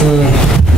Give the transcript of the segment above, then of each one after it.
să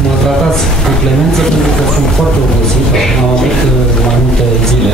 mă tratați cu clemență pentru că sunt foarte obosit. Am avut uh, mai multe zile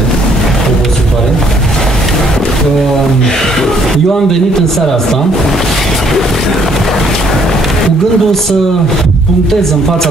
obositoare. Uh, Eu am venit în seara asta cu gândul să punctez în fața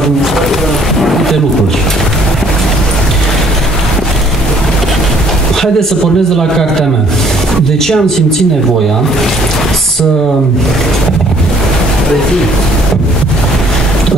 multe lucruri. Haideți să pornesc de la cartea mea. De ce am simțit nevoia să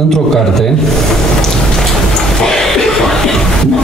într-o carte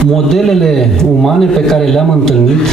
modelele umane pe care le-am întâlnit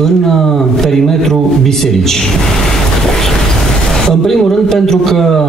în uh, perimetrul bisericii. În primul rând pentru că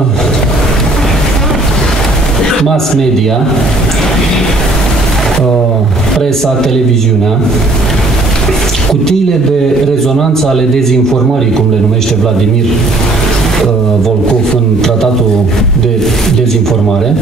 mass media, uh, presa, televiziunea, cutiile de rezonanță ale dezinformării, cum le numește Vladimir uh, Volkov în tratatul de dezinformare,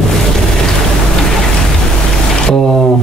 uh,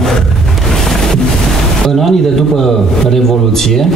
în anii de după Revoluție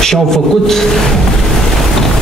și-au făcut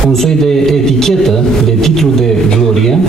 un soi de etichetă, de titlu de glorie,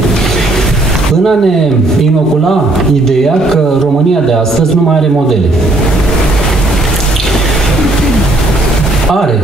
în a ne inocula ideea că România de astăzi nu mai are modele. Are.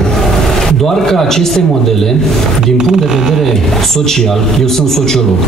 Doar că aceste modele, din punct de vedere social, eu sunt sociolog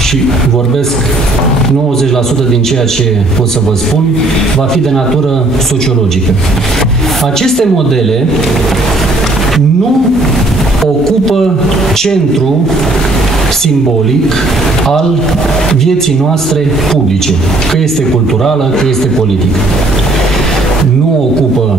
și vorbesc 90% din ceea ce pot să vă spun, va fi de natură sociologică. Aceste modele nu ocupă centru simbolic al vieții noastre publice, că este culturală, că este politică. Nu ocupă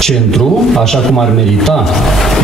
centru, așa cum ar merita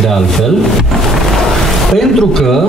de altfel, pentru că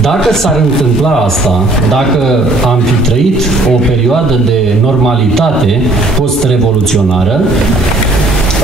dacă s-ar întâmpla asta, dacă am fi trăit o perioadă de normalitate post-revoluționară,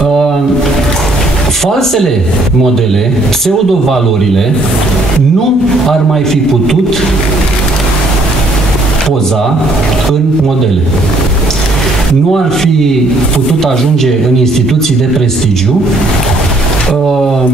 uh, falsele modele, pseudovalorile, nu ar mai fi putut poza în modele. Nu ar fi putut ajunge în instituții de prestigiu uh,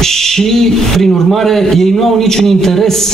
și, prin urmare, ei nu au niciun interes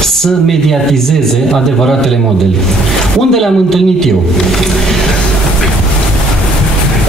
să mediatizeze adevăratele modele. Unde le-am întâlnit eu?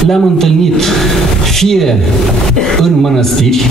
Le-am întâlnit fie în mănăstiri,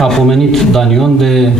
a pomenit Danion de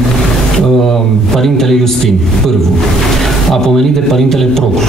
uh, Părintele Justin, Pârvu, a pomenit de Părintele Proclu,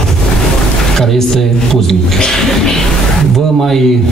care este puznic. Vă mai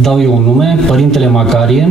dau eu un nume, Părintele Macarie,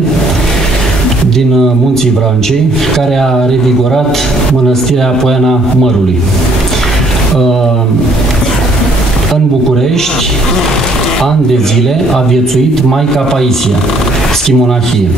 din uh, Munții Brancei, care a revigorat mănăstirea Poiana Mărului. Uh, în București, ani de zile a viețuit Maica Paisia, schimonahie.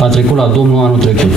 A trecut la Domnul anul trecut.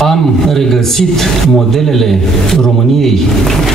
Uh, am regăsit modelele României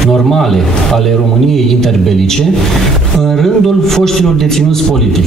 normale, ale României interbelice, în rândul foștilor deținuți politic.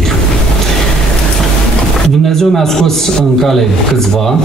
Dumnezeu mi-a scos în cale câțiva,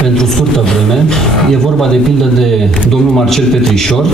pentru scurtă vreme. E vorba de pildă de domnul Marcel Petrișor,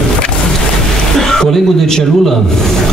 colegul de celulă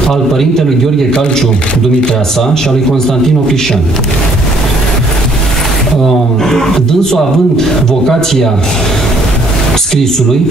al părintelui Gheorghe Calciu Dumitreasa și al lui Constantin Oprișan. Uh, dânsul având vocația scrisului,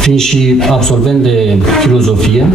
fiind și absolvent de filozofie,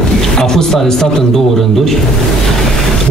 a fost arestat în două rânduri,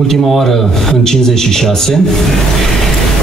ultima oară în 56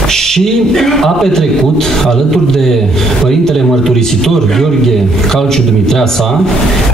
și a petrecut, alături de părintele mărturisitor Gheorghe Calciu Dumitreasa,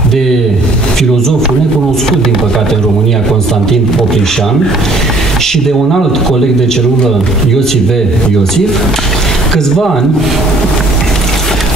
de filozoful necunoscut, din păcate, în România, Constantin Oprișan, și de un alt coleg de celulă, Iosif V. Iosif, câțiva ani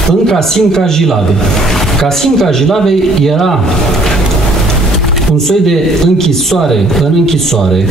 în Casim Cajilave. Casim Cajilave era un soi de închisoare în închisoare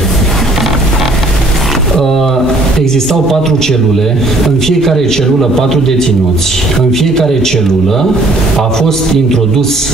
Uh, existau patru celule, în fiecare celulă patru deținuți. În fiecare celulă a fost introdus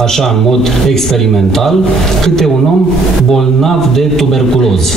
așa în mod experimental câte un om bolnav de tuberculoză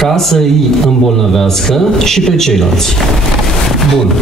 ca să îi îmbolnăvească și pe ceilalți. Bun.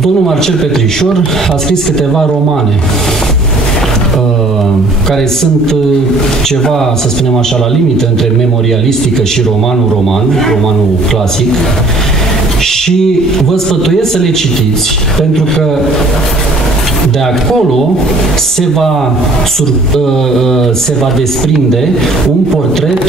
Domnul Marcel Petrișor a scris câteva romane Uh, care sunt uh, ceva, să spunem așa, la limită între memorialistică și romanul roman, romanul clasic, și vă sfătuiesc să le citiți, pentru că de acolo se va, sur, uh, uh, se va desprinde un portret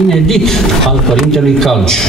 inedit al Părintelui Calciu.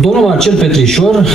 Domnul Marcel Petrișor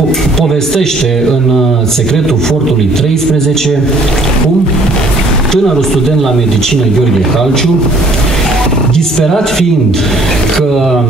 po- povestește în uh, Secretul Fortului 13 cum tânărul student la medicină Gheorghe Calciu, disperat fiind că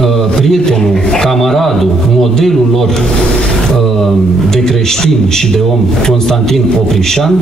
uh, prietenul, camaradul, modelul lor uh, de creștin și de om, Constantin Oprișan,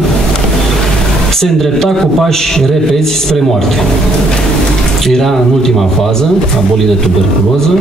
se îndrepta cu pași repezi spre moarte. Era în ultima fază, a bolii de tuberculoză,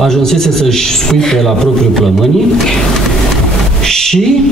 ajunsese să-și scuipe la propriu plămânii și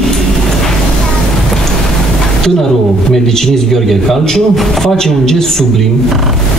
tânărul medicinist Gheorghe Calciu face un gest sublim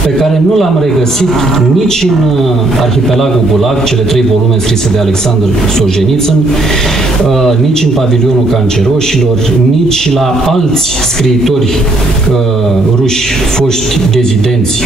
pe care nu l-am regăsit nici în uh, Arhipelagul Gulag, cele trei volume scrise de Alexandru Solzhenitsyn, uh, nici în Pavilionul Canceroșilor, nici la alți scriitori uh, ruși, foști dezidenți,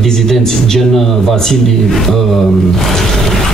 dizidenți, gen Vasili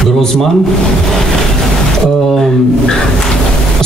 Grossman,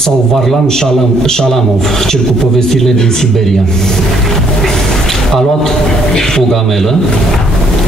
sau Varlam Shalamov, cel cu povestirile din Siberia. A luat o gamelă,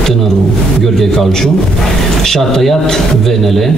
tânărul Gheorghe Calciu, și-a tăiat venele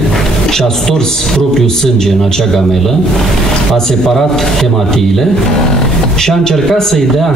și-a stors propriul sânge în acea gamelă, a separat hematiile și a încercat să-i dea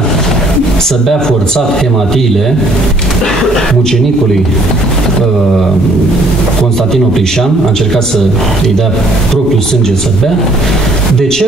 să bea forțat hematiile mucenicului uh, Constantin Oprișan, a încercat să îi dea propriul sânge să bea. De ce?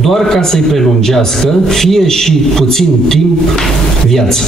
Doar ca să-i prelungească, fie și puțin timp, viața.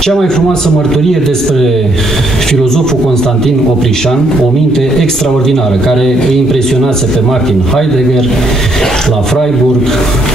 Cea mai frumoasă mărturie despre filozoful Constantin Oprișan, o minte extraordinară, care îi impresionase pe Martin Heidegger la Freiburg,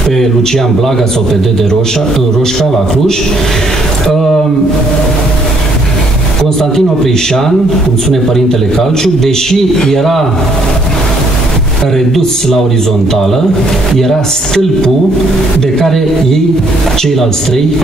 pe Lucian Blaga sau pe Dede Roșa, Roșca la Cluj. Ehm, Constantin Oprișan, cum spune Părintele Calciu, deși era redus la orizontală, era stâlpul de care ei, ceilalți trei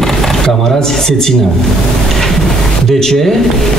camarazi, se țineau. De ce?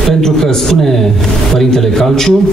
Pentru că, spune Părintele Calciu,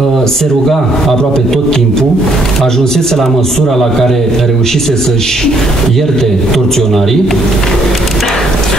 ă, se ruga aproape tot timpul, ajunsese la măsura la care reușise să-și ierte torționarii,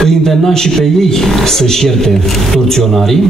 îi îndemna și pe ei să-și ierte torționarii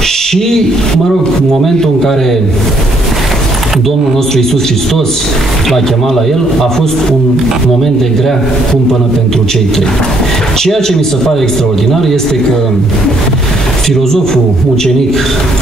și, mă rog, în momentul în care Domnul nostru Isus Hristos l-a chemat la el, a fost un moment de grea cumpănă pentru cei trei. Ceea ce mi se pare extraordinar este că filozoful ucenic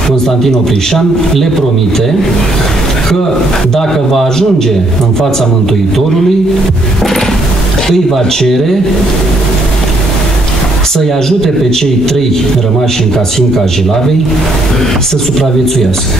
Constantin Oprișan le promite că dacă va ajunge în fața Mântuitorului, îi va cere să-i ajute pe cei trei rămași în Casinca Jilavei să supraviețuiască.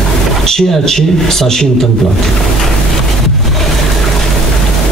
Ceea ce s-a și întâmplat.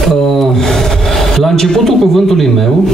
Uh, la începutul cuvântului meu,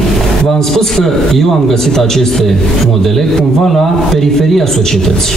v-am spus că eu am găsit aceste modele cumva la periferia societății.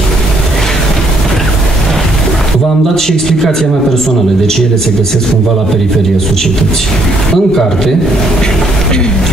V-am dat și explicația mea personală de ce ele se găsesc cumva la periferia societății. În carte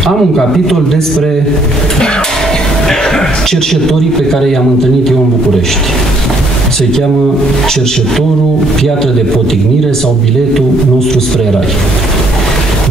am un capitol despre cercetorii pe care i-am întâlnit eu în București. Se cheamă Cercetorul, Piatră de Potignire sau Biletul nostru spre Rai.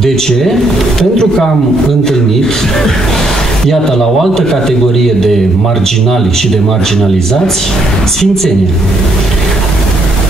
De ce? Pentru că am întâlnit, iată, la o altă categorie de marginali și de marginalizați, sfințenie.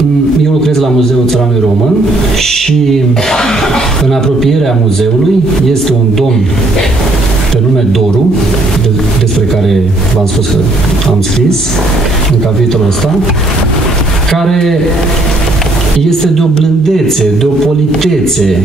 Mm, eu lucrez la Muzeul Țăranului Român și în apropierea muzeului este un domn pe nume Doru, de, despre care v-am spus că am scris în capitolul ăsta, care este de o blândețe, de o politețe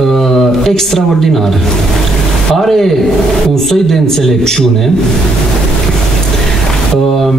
uh, extraordinară. Are un soi de înțelepciune uh,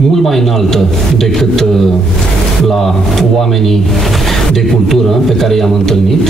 mult mai înaltă decât uh, la oamenii de cultură pe care i-am întâlnit,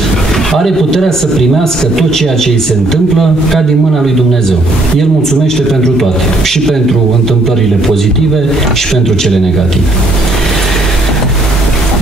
are puterea să primească tot ceea ce îi se întâmplă ca din mâna lui Dumnezeu. El mulțumește pentru toate, și pentru întâmplările pozitive și pentru cele negative.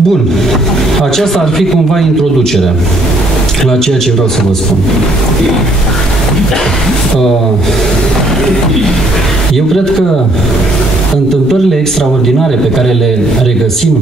Bun, aceasta ar fi cumva introducerea la ceea ce vreau să vă spun. Uh, Eu cred că întâmplările extraordinare pe care le regăsim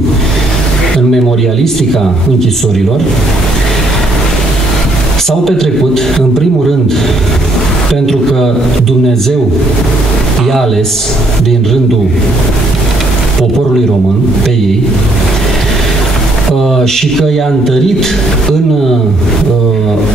în memorialistica închisorilor s-au petrecut, în primul rând, pentru că Dumnezeu i-a ales din rândul poporului român pe ei uh, și că i-a întărit în uh,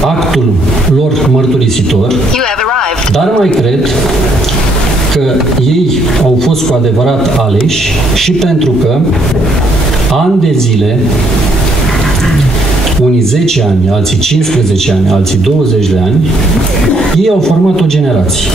actul lor mărturisitor, dar mai cred că ei au fost cu adevărat aleși și pentru că ani de zile unii 10 ani, alții 15 ani, alții 20 de ani, ei au format o generație.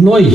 Noi,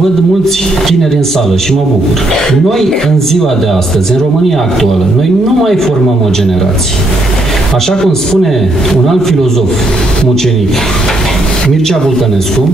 văd mulți tineri în sală și mă bucur. Noi, în ziua de astăzi, în România actuală, noi nu mai formăm o generație. Așa cum spune un alt filozof mucenic, Mircea Vulcănescu,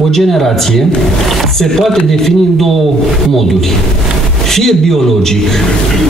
o generație se poate defini în două moduri. Fie biologic,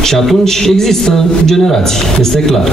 și atunci există generații, este clar.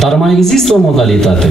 Dar mai există o modalitate.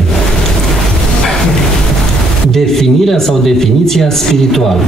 Definirea sau definiția spirituală.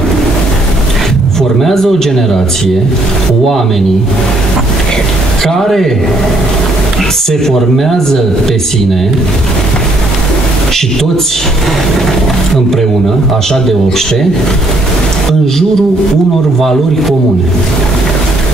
Formează o generație, oamenii care se formează pe sine și toți împreună, așa de obște, în jurul unor valori comune.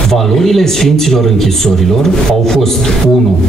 Valorile Sfinților Închisorilor au fost 1.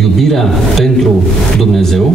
Iubirea pentru Dumnezeu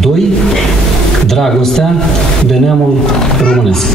2. Dragostea de neamul românesc.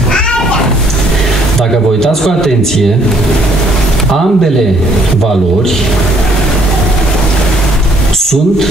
Dacă vă uitați cu atenție, ambele valori sunt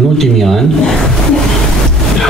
în ultimii ani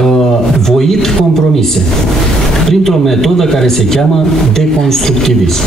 uh, voit compromise printr-o metodă care se cheamă deconstructivism.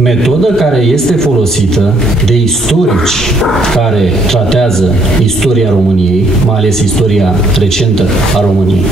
Metodă care este folosită de istorici care tratează istoria României, mai ales istoria recentă a României.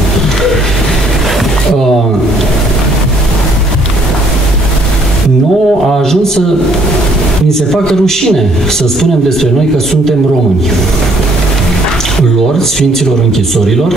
Uh, nu a ajuns să ni se facă rușine să spunem despre noi că suntem români. Lor, Sfinților Închisorilor,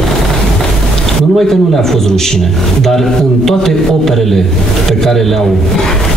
nu numai că nu le-a fost rușine, dar în toate operele pe care le-au,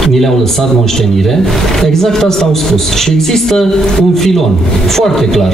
ni le-au lăsat moștenire, exact asta au spus. Și există un filon foarte clar,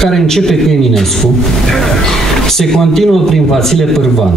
care începe cu Eminescu, se continuă prin Vasile Pârvan,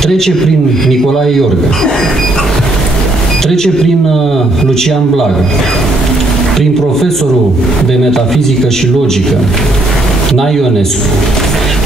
trece prin Nicolae Iorga, trece prin uh, Lucian Blaga, prin profesorul de metafizică și logică, Nai Ionescu,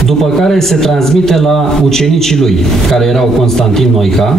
după care se transmite la ucenicii lui, care erau Constantin Noica,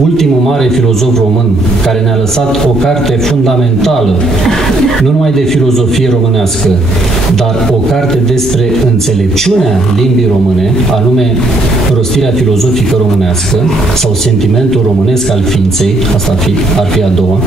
ultimul mare filozof român care ne-a lăsat o carte fundamentală, nu numai de filozofie românească, dar o carte despre înțelepciunea limbii române, anume rostirea filozofică românească sau sentimentul românesc al ființei, asta ar fi, ar fi a doua,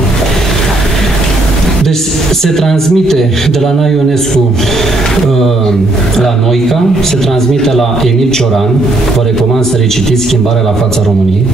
deci se transmite de la Naionescu uh, la Noica, se transmite la Emil Cioran, vă recomand să recitiți Schimbarea la fața României,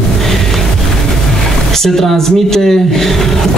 se transmite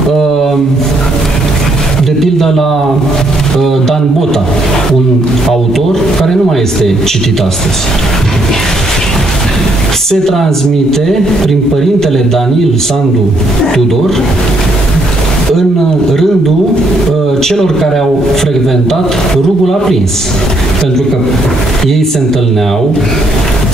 uh, de pildă la uh, Dan Bota, un autor care nu mai este citit astăzi. Se transmite prin părintele Daniel Sandu Tudor în rândul uh, celor care au frecventat rugul aprins. Pentru că ei se întâlneau,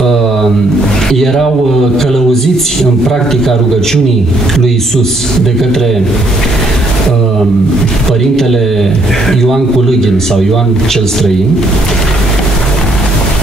uh, erau uh, călăuziți în practica rugăciunii lui Isus de către uh, părintele Ioan Culughin sau Ioan cel Străin,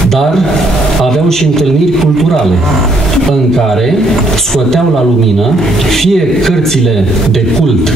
dar aveau și întâlniri culturale în care scoteau la lumină fie cărțile de cult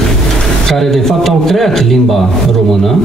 care de fapt au creat limba română,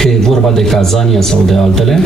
că e vorba de Cazania sau de altele,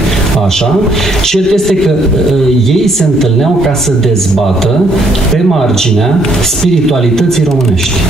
așa, cert este că uh, ei se întâlneau ca să dezbată pe marginea spiritualității românești.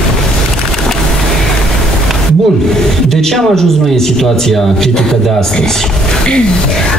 Bun. De ce am ajuns noi în situația critică de astăzi?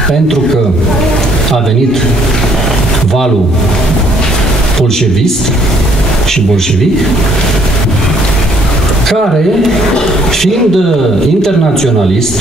Pentru că a venit valul bolșevist și bolșevic, care, fiind internaționalist,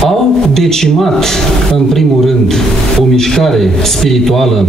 au decimat, în primul rând, o mișcare spirituală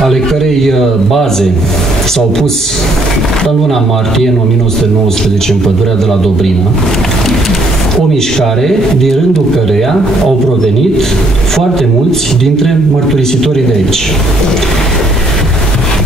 ale cărei uh, baze s-au pus în luna martie, în 1919, în pădurea de la Dobrina, o mișcare din rândul căreia au provenit foarte mulți dintre mărturisitorii de aici.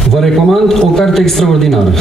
Vă recomand o carte extraordinară,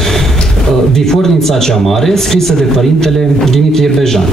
Vifornița uh, cea mare, scrisă de părintele Dimitrie Bejan.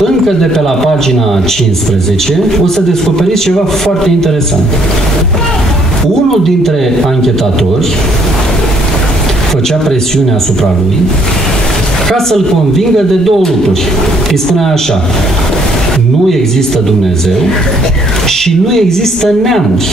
Încă de pe la pagina 15 o să descoperiți ceva foarte interesant. Unul dintre anchetatori făcea presiune asupra lui ca să-l convingă de două lucruri. Îi spunea așa, nu există Dumnezeu și nu există neamuri.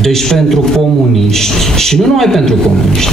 Deci pentru comuniști, și nu numai pentru comuniști,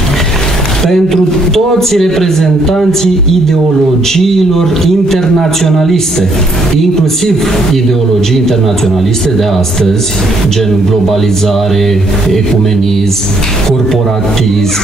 pentru toți reprezentanții ideologiilor internaționaliste, inclusiv ideologii internaționaliste de astăzi, gen globalizare, ecumenism, corporatism,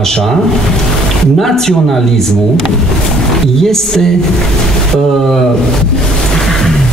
așa, naționalismul este uh,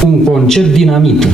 un concept dinamit.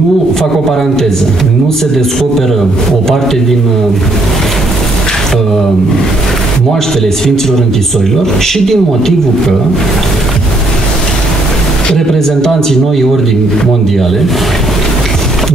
Nu fac o paranteză. Nu se descoperă o parte din uh, uh, moaștele Sfinților Închisorilor și din motivul că reprezentanții noi ordini mondiale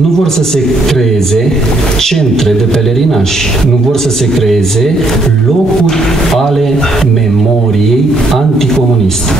nu vor să se creeze centre de pelerinaj, nu vor să se creeze locuri ale memoriei anticomuniste.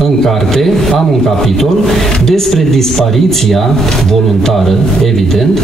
În carte am un capitol despre dispariția voluntară, evident,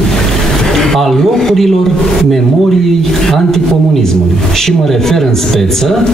a locurilor memoriei anticomunismului. Și mă refer în speță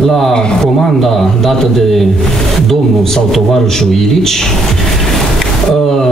la comanda dată de domnul sau tovarășul Ilici, Uh,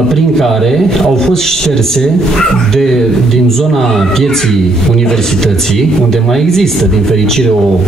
prin care au fost șterse de, din zona pieții universității, unde mai există, din fericire, o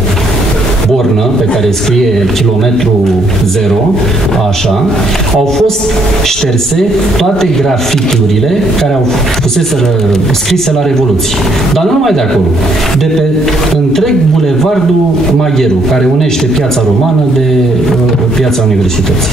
bornă pe care scrie kilometru zero, așa, au fost șterse toate grafiturile care au fusese scrise la Revoluție. Dar nu numai de acolo, de pe întreg bulevardul Magheru, care unește piața romană de uh, piața universității.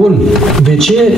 Bun. De ce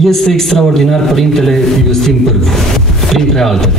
este extraordinar Părintele Iustin Pârvu? Printre altele.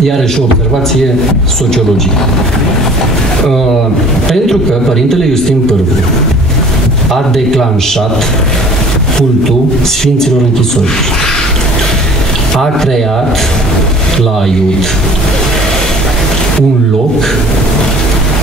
Iarăși o observație sociologică. Uh, pentru că Părintele Iustin Pârvu a declanșat cultul Sfinților Închisori. A creat la Aiud un loc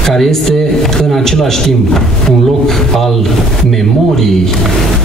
care este în același timp un loc al memoriei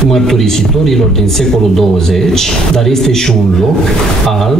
mărturisitorilor din secolul 20, dar este și un loc al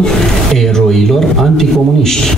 eroilor anticomuniști.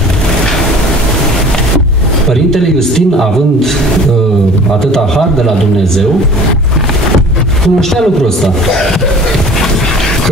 Părintele Justin, având uh, atâta har de la Dumnezeu, cunoștea lucrul ăsta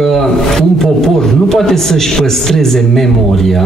că un popor nu poate să-și păstreze memoria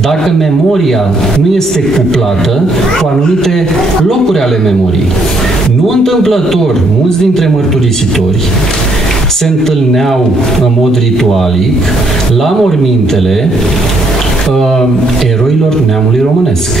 dacă memoria nu este cuplată cu anumite locuri ale memoriei. Nu întâmplător, mulți dintre mărturisitori se întâlneau în mod ritualic la mormintele uh, eroilor neamului românesc.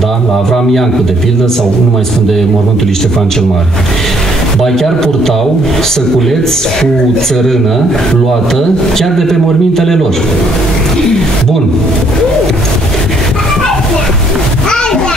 Da? La Avram Iancu, de pildă, sau nu mai spun de mormântul Ștefan cel Mare. Ba chiar purtau săculeți cu țărână luată chiar de pe mormintele lor. Bun.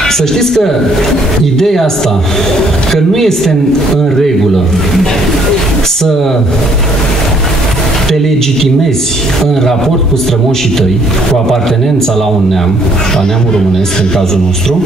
Să știți că ideea asta, că nu este în, în regulă să te legitimezi în raport cu strămoșii tăi, cu apartenența la un neam, la neamul românesc în cazul nostru,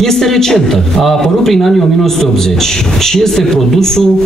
este recentă. A apărut prin anii 1980 și este produsul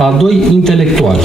a doi intelectuali.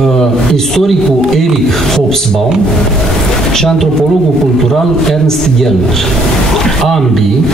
Uh, istoricul Eric Hobsbawm și antropologul cultural Ernst Gellner. Ambii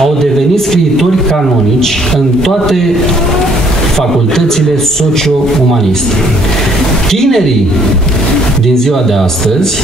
au devenit scriitori canonici în toate facultățile socio-umaniste. Tinerii din ziua de astăzi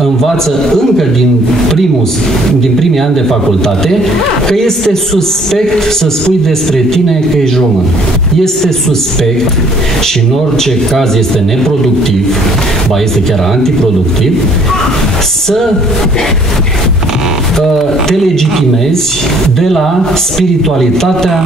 învață încă din, primul, din primii ani de facultate că este suspect să spui despre tine că ești român. Este suspect și în orice caz este neproductiv, ba este chiar antiproductiv, să te legitimezi de la spiritualitatea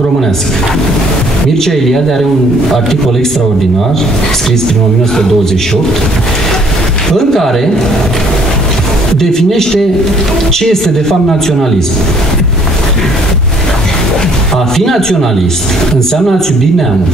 românească. Mircea Eliade are un articol extraordinar, scris prin 1928, în care definește ce este de fapt naționalism. A fi naționalist înseamnă a-ți iubi neamul,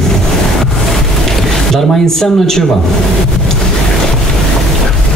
dar mai înseamnă ceva.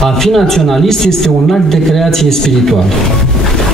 A fi naționalist este un act de creație spirituală.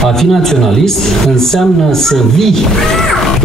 A fi naționalist înseamnă să vii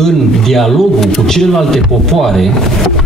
în dialogul cu celelalte popoare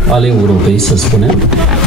ale Europei, să spunem,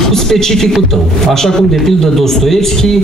cu specificul tău. Așa cum, de pildă, Dostoevski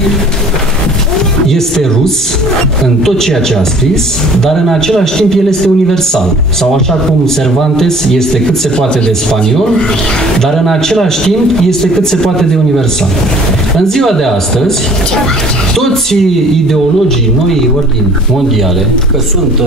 este rus în tot ceea ce a scris, dar în același timp el este universal. Sau așa cum Cervantes este cât se poate de spaniol, dar în același timp este cât se poate de universal. În ziua de astăzi, toți ideologii noi ordini mondiale, că sunt uh,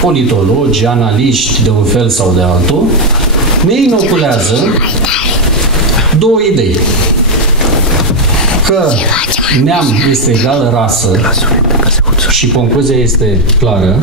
politologi, analiști de un fel sau de altul, ne inoculează două idei. Că neam este egal rasă și concluzia este clară.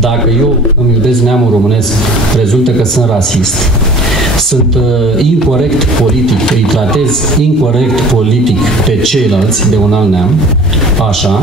Dacă eu îmi iubesc neamul românesc, rezultă că sunt rasist sunt uh, incorrect politic, îi tratez incorrect politic pe ceilalți de un alt neam, așa.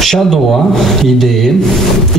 Și a doua idee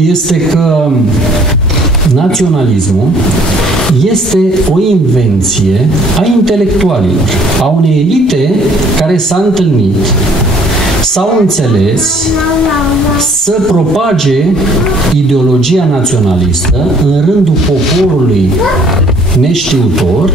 este că naționalismul este o invenție a intelectualilor, a unei elite care s-a întâlnit s-au înțeles să propage ideologia naționalistă în rândul poporului neștiutor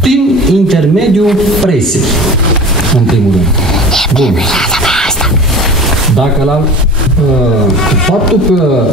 prin intermediul presei, în primul rând. Bun. Dacă la uh, faptul că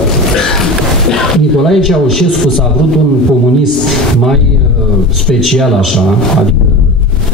Nicolae Ceaușescu s-a vrut un comunist mai uh, special așa, adică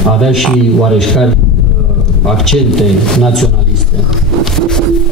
avea și oareșcari uh, accente naționaliste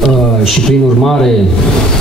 uh, și prin urmare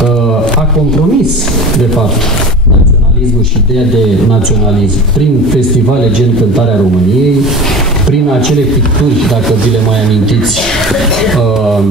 uh, a compromis, de fapt, naționalismul și ideea de naționalism prin festivale gen Cântarea României, prin acele picturi, dacă vi le mai amintiți, uh,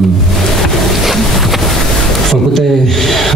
făcute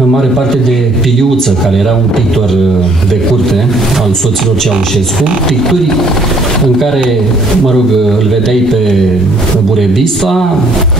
în mare parte de Piliuță, care era un pictor uh, de curte al soților Ceaușescu, picturi în care, mă rog, îl vedeai pe Burebista,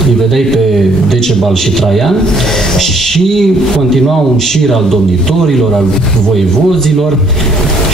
îl vedeai pe Decebal și Traian și continua un șir al domnitorilor, al voievozilor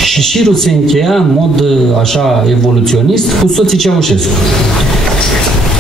și șirul se încheia în mod uh, așa evoluționist cu soții Ceaușescu.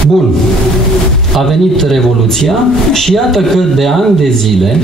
Bun, a venit Revoluția și iată că de ani de zile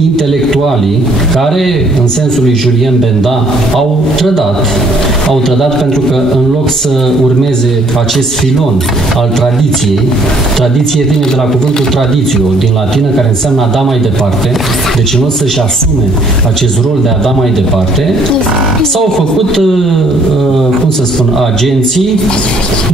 intelectualii care, în sensul lui Julien Benda, au trădat. Au trădat pentru că în loc să urmeze acest filon al tradiției, tradiție vine de la cuvântul tradițio, din latină, care înseamnă a da mai departe, deci în loc să-și asume acest rol de a da mai departe, s-au făcut, uh, uh, cum să spun, agenții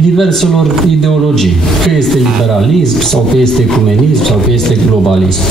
diverselor ideologii, că este liberalism, sau că este ecumenism, sau că este globalism.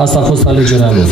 Asta a fost alegerea lor.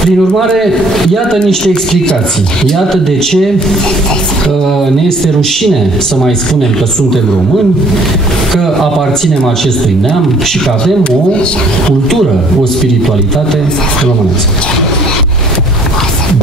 Prin urmare, iată niște explicații. Iată de ce uh, ne este rușine să mai spunem că suntem români, că aparținem acestui neam și că avem o cultură, o spiritualitate românească.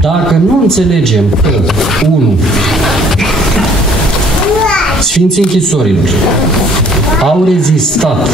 Dacă nu înțelegem că, unu, Sfinții închisorilor au rezistat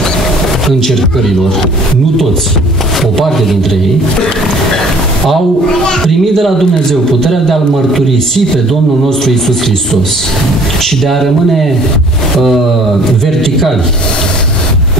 încercărilor, nu toți, o parte dintre ei, au primit de la Dumnezeu puterea de a-L mărturisi pe Domnul nostru Isus Hristos și de a rămâne uh, verticali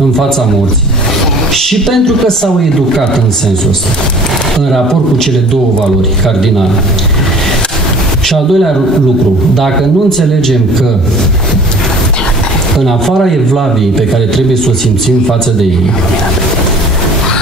în fața morții. Și pentru că s-au educat în sensul ăsta, în raport cu cele două valori cardinale. Și al doilea lucru, dacă nu înțelegem că în afara evlaviei pe care trebuie să o simțim față de ei,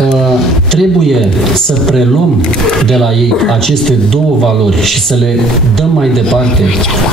uh, trebuie să preluăm de la ei aceste două valori și să le dăm mai departe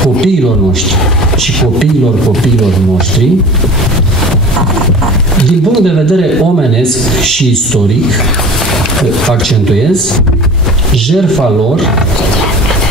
copiilor noștri și copiilor copiilor noștri, din punct de vedere omenesc și istoric, accentuez, jertfa lor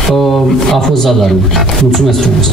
uh, a fost zadarul. Mulțumesc frumos!